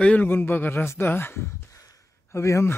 तयुल गुनबा का रास्ता अभी हम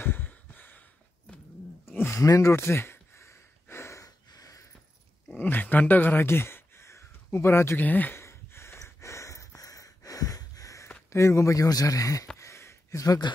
मेन रोड से घंटा घर आके ऊपर आ चुके हैं। कयल गुंबा की ओर जा रहे हैं। इस वक्त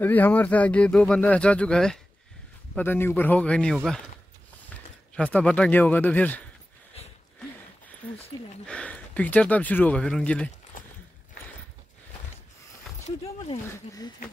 अभी हमारे से आगे दो बंदा जा चुका है। पता नहीं ऊपर होगा नहीं होगा। रास्ता भटक गया होगा तो फिर पिक्चर तब शुरू होगा फिर उनके लिए।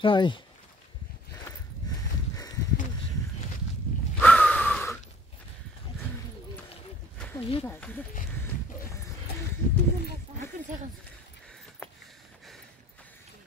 राई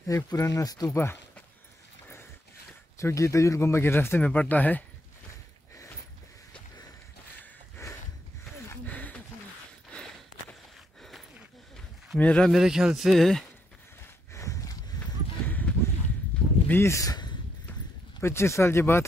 एक पुराना स्तूपा। जो कि तजुल गुम्बा के रास्ते में पड़ता है। मेरा, मेरे ख्याल से बीस, पच्चीस साल के बाद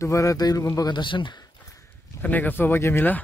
दोबारा तयुल गुम्बा का दर्शन करने का सौभाग्य मिला।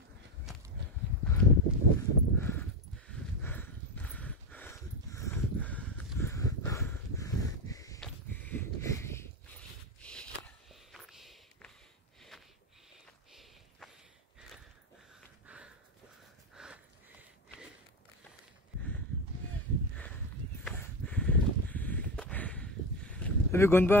अभी गुनबा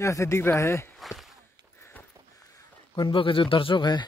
यहाँ से दिख रहा है। गुनबा का जो दर्शक है,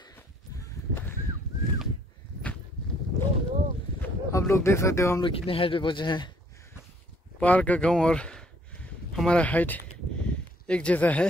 आप लोग देख सकते हो हम लोग कितने हाइट पे पहुँचे हैं। पार का गाँव और हमारा हाइट एक जैसा है।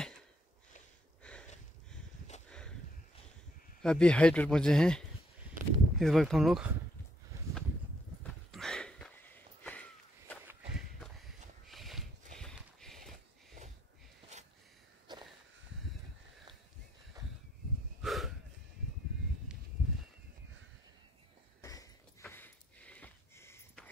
अभी हाइट पर पहुँचे हैं इस वक्त हम लोग।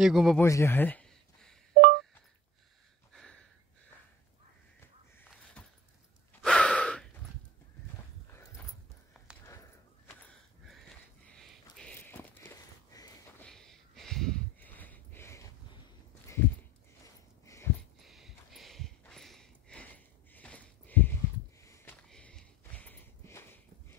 ये गुम्बा पहुँच गया है।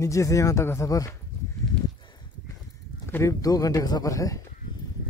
नीचे से यहाँ तक का सफ़र। करीब दो घंटे का सफ़र है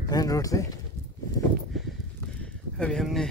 मेन रोड से। अभी हमने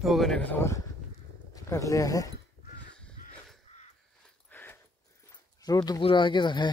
दो घंटे का सफ़र कर लिया है। रोड तो पूरा आगे तक है,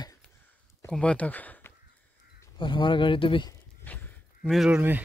कुंभा तक। और हमारा गाड़ी तो भी मेन रोड में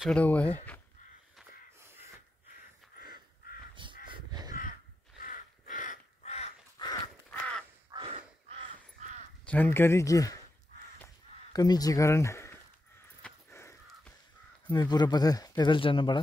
चढ़ा हुआ है। जानकारी की कमी के कारण हमें पूरा पता पैदल चलना पड़ा।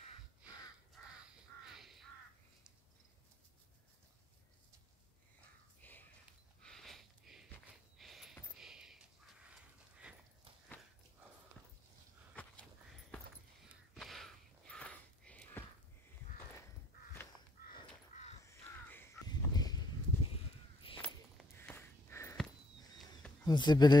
हमसे पहले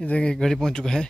इधर की गाड़ी पहुँच चुका है।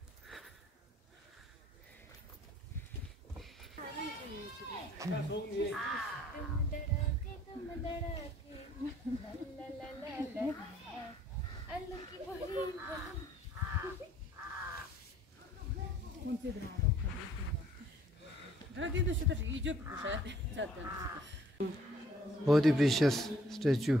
Bodhi Vishas statue,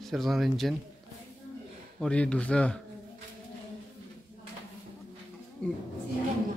Sarsan Ranjan, और ये दूसरा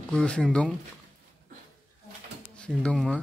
गुरु सिंहदोंग सिंहदोंग मा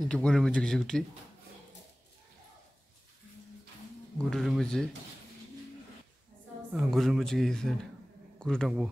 इनके गुरु मुझे जुगटी गुरु मुझे गुरु मुझे गुरु टंगबो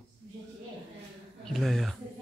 हिलाया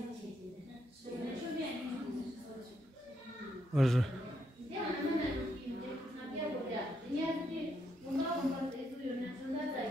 और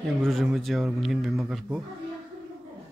गुरु जी मुझे और गुनगिन कर को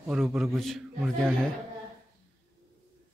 और ऊपर कुछ मूर्तियाँ हैं।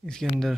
इसके अंदर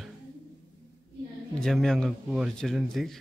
जम्यांग और चरण सिख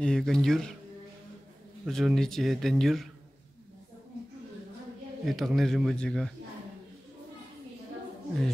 ये गंजूर और जो नीचे है तंजूर। ये तकने रिमुझे का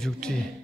जुगटी ये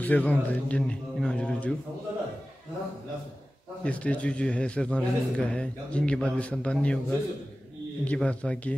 से कौन थे जिन्हें इन्होंने जो जो है सरदार का है जिनके पास भी संतान नहीं होगा इनकी बात कि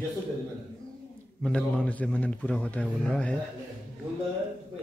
मन्नत मांगने से मन्नत पूरा होता है बोल रहा है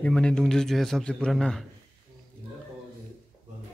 ये मन्नत डूंजर जो है सबसे पुराना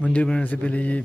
मंदिर बनाने से पहले ये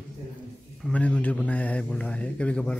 मन्नत डूंजर बनाया है बोल रहा है कभी कभार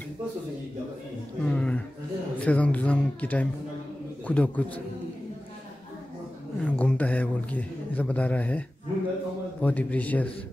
सेजंग की टाइम खुद खुद घूमता है बोल के ऐसा बता रहा है। बहुत ही प्रीशियस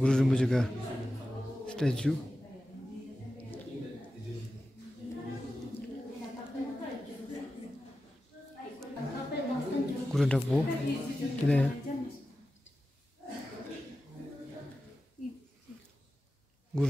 गुरु रिम्बुजी का स्टैचू। गुरु डब्बो किला गुरु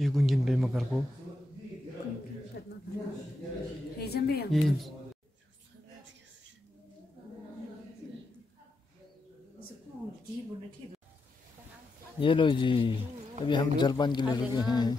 रिम्बुजी ये गुंजन बेमा कर को ये ये लो जी अभी हम जलपान के लिए रुके हैं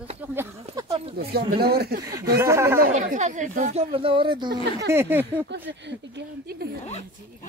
दोस्तों मिला और दोस्तों मिला और तू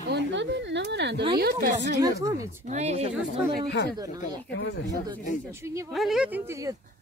온도는 너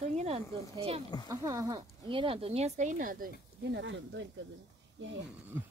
都你那做菜，啊哈啊哈，你那做你谁那做，你那做做一个人，呀呀，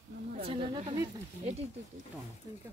那么，那那那个没，哎对对对，对个，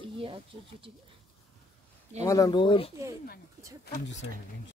咦啊，就就这个。Ama andou?